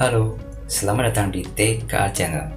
Halo, selamat datang di TK Channel.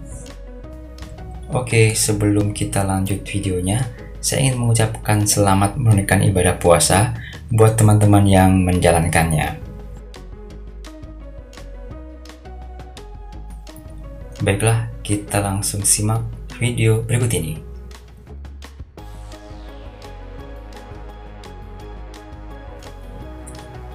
Oke, sebelum kita lanjut videonya, saya ingin mengucapkan selamat menunaikan ibadah puasa buat teman-teman yang menjalankannya. Baiklah, kita langsung simak video berikut ini.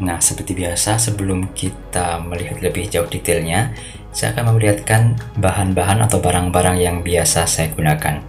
Nah, seperti biasa, sebelum kita melihat lebih jauh detailnya, saya akan memperlihatkan bahan-bahan atau barang-barang yang biasa saya gunakan.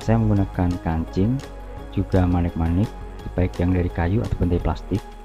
Saya menggunakan kancing, juga manik-manik, baik yang dari kayu ataupun dari plastik.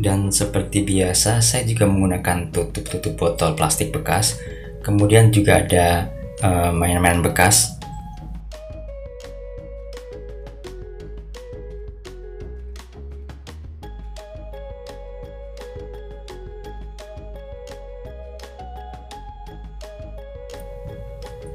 Dan seperti biasa saya juga menggunakan tutup-tutup botol plastik bekas kemudian juga ada eh, mainan-mainan uh, bekas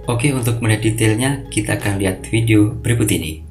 Oke, untuk melihat detailnya, kita akan lihat video berikut ini.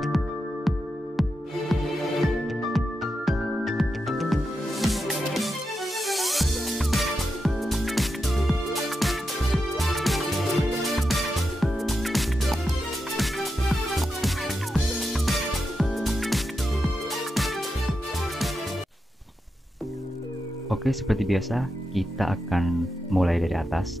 Oke, seperti biasa, kita akan mulai dari atas.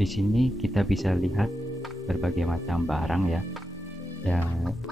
Di sini kita bisa lihat berbagai macam barang ya. Ya,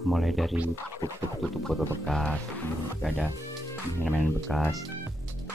mulai dari tutup-tutup botol bekas, kemudian juga ada mainan-mainan bekas,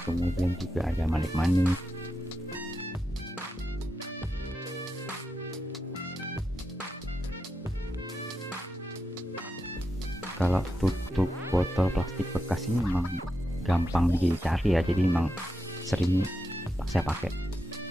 kemudian juga ada manik-manik, kalau tutup botol plastik bekas ini memang gampang dicari ya jadi memang sering saya pakai.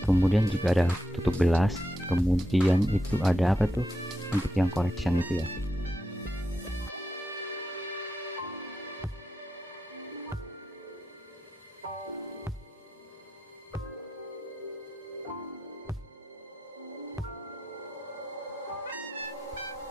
Kemudian juga ada tutup gelas kemudian itu ada apa tuh untuk yang correction itu ya?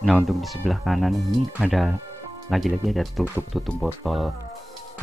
Nah untuk di sebelah kanan ini ada lagi-lagi ada tutup-tutup botol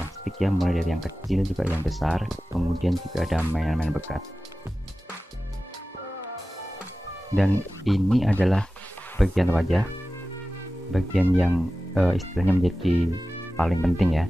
plastik ya mulai dari yang kecil juga yang besar kemudian juga ada mainan-mainan bekas. Dan ini adalah bagian wajah bagian yang uh, istilahnya menjadi paling penting ya.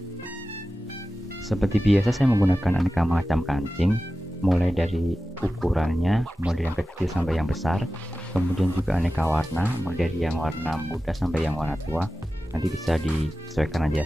Seperti biasa saya menggunakan aneka macam kancing mulai dari ukurannya mulai yang kecil sampai yang besar kemudian juga aneka warna mulai dari yang warna muda sampai yang warna tua nanti bisa disesuaikan aja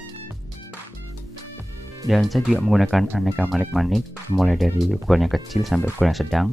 dan saya juga menggunakan aneka manik-manik mulai dari ukuran yang kecil sampai ukuran yang sedang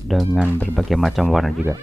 dengan berbagai macam warna juga.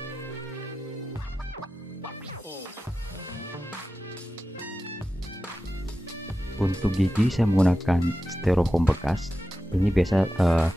Untuk gigi saya menggunakan styrofoam bekas. Ini biasa uh,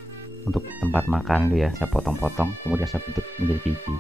untuk tempat makan ya saya potong-potong kemudian saya bentuk menjadi gigi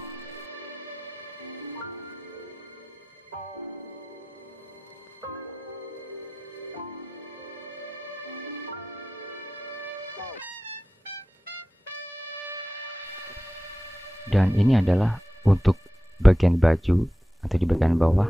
dan ini adalah untuk bagian baju atau di bagian bawah.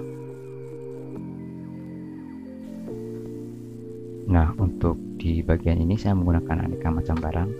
Nah untuk di bagian ini saya menggunakan aneka macam barang.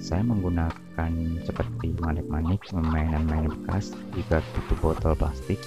Saya menggunakan seperti manik-manik mainan-mainan bekas juga tutup botol plastik.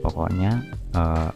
Pokoknya eh,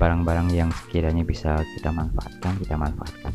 barang-barang uh, yang sekiranya bisa kita manfaatkan kita manfaatkan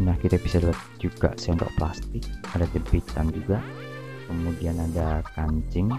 nah kita bisa lihat juga sendok plastik ada jepitan juga kemudian ada kancing.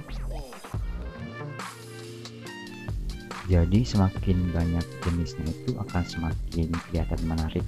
Jadi semakin banyak jenisnya itu akan semakin kelihatan menarik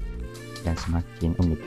dan semakin unik.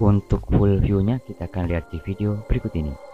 Untuk full view nya kita akan lihat di video berikut ini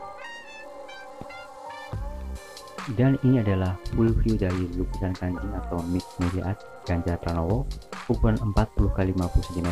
dan ini adalah full view dari lukisan kanjeng atau mix Miriat Ganjar Pranowo ukuran 40 x 50 cm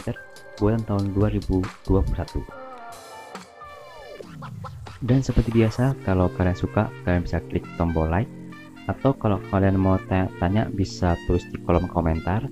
buatan tahun 2021 dan seperti biasa kalau kalian suka kalian bisa klik tombol like atau kalau kalian mau tanya-tanya bisa tulis di kolom komentar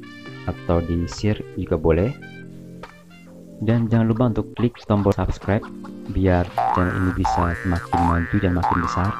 atau di share juga boleh. Dan jangan lupa untuk klik tombol subscribe biar channel ini bisa semakin maju dan makin besar.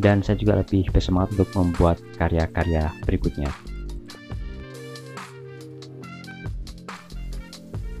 Dan saya juga lebih bersemangat untuk membuat karya-karya berikutnya.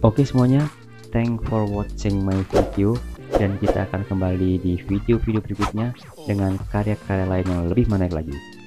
Oke semuanya thank for watching my video. Dan kita akan kembali di video-video berikutnya dengan karya-karya lain yang lebih menarik lagi